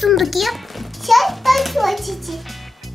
сундуке? Сейчас посмотрите.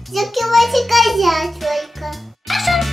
Закрывайте козятелька. Хорошо.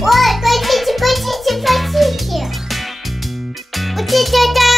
Ой, хотите, хотите, хотите. Вот это!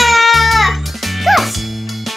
Кась!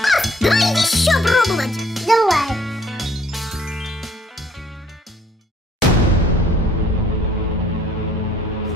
А, давай еще пробовать! Давай.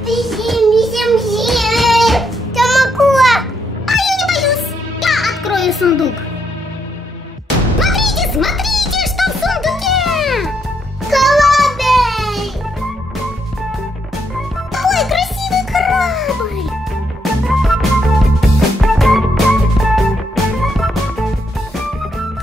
Бежим, бежим, бежим.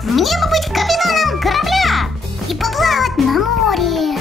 Мне бы быть капитаном корабля и поплавать на море!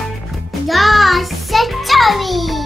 Я сетями.